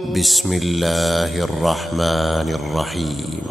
بسم الله الرحمن الرحيم.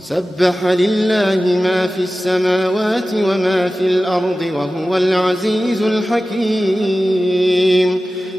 سبح لله ما في السماوات وما في الأرض وهو العزيز الحكيم.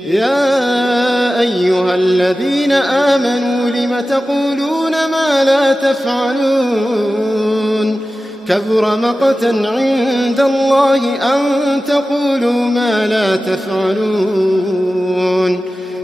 يا أيها الذين آمنوا لم تقولون ما لا تفعلون؟ كبر مقتا عند الله أن تقولوا ما لا تفعلون.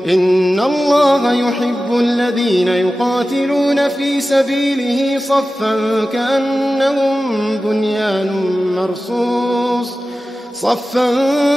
إن الله يحب الذين يقاتلون في سبيله صفا كأنهم بنيان مرصوص صفا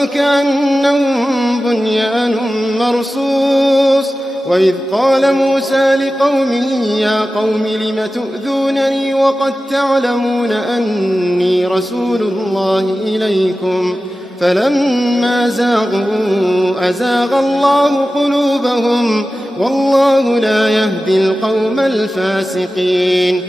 كأنهم بنيان مرصوص وإذ قال موسى لقومه يا قوم لم تؤذونني وقد تعلمون أني رسول الله إليكم ۖ فلما زاغوا أزاغ الله قلوبهم والله لا يهدي القوم الفاسقين.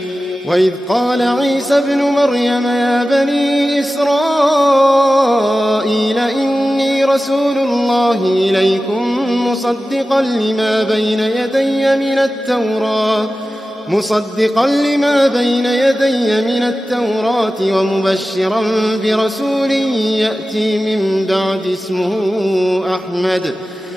وإذ قال عيسى ابن مريم يا بني إسرائيل إني رسول الله إليكم مصدقا لما بين يدي من التوراة. مصدقا لما بين يدي من التوراة ومبشرا برسول يأتي من بعد اسمه أحمد.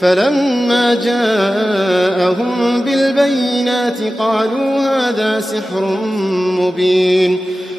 فلما جاءهم بالبينات قالوا هذا سحر مبين.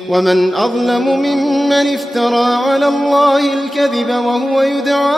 ومن أظلم ممن افترى على الله الكذب وهو يدعى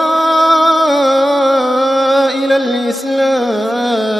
إلى الإسلام.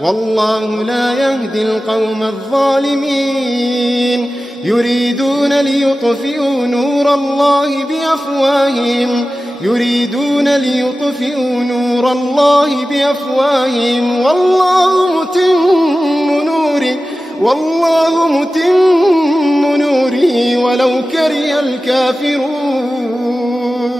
والله لا يهدي القوم الظالمين. يريدون ليطفئوا نور الله بأفواههم. يريدون ليطفئوا نور الله بأفواههم. والله متم نوره. والله متم نوره. ولو كره الكافرون.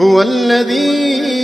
هو الذي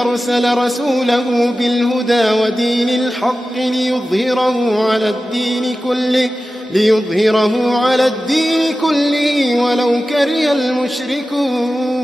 أرسل رسوله بالهدى ودين الحق ليظهره على الدين كله ليظهره على الدين كله ولو كره المشركون.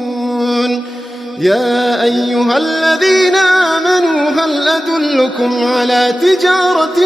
يا أيها الذين آمنوا هل أدلكم على تجارة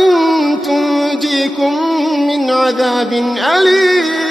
تنجيكم من عذاب أليم؟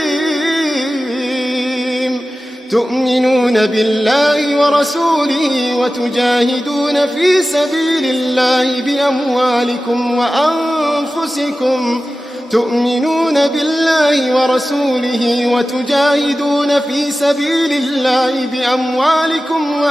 تؤمنون بالله ورسوله وتجاهدون في سبيل الله بأموالكم وأنفسكم تؤمنون بالله ورسوله وتجاهدون في سبيل الله بأموالكم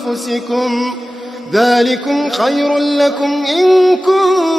وأنفسكم ذلكم خير لكم إن كنتم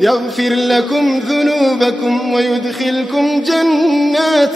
يغفر لكم ذنوبكم ويدخلكم جنات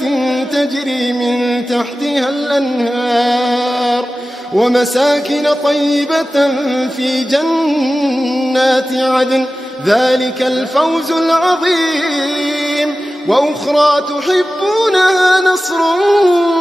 تجري من تحتها الأنهار ومساكن طيبة في جنات عدن. ذلك الفوز العظيم. وأخرى تحبونها نصر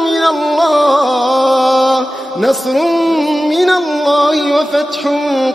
من الله. نصر وفتح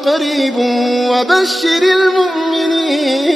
قريب وبشر المؤمنين.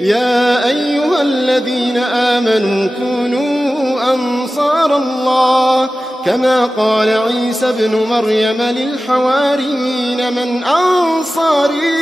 يا أيها الذين آمنوا كونوا أنصار الله كما قال عيسى ابن مريم للحواريين من أنصاري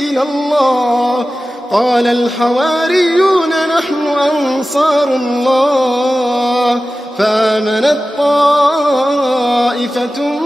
إلى الله؟ قال الحواريون نحن أنصار الله. فآمنت طائفة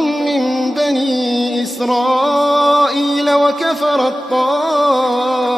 من بني إسرائيل وكفرت طائفة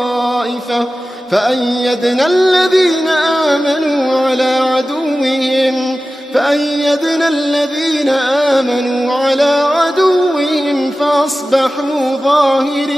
فأيدنا الذين آمنوا على عدوهم فأيدنا الذين آمنوا على عدوهم فأصبحوا ظاهرين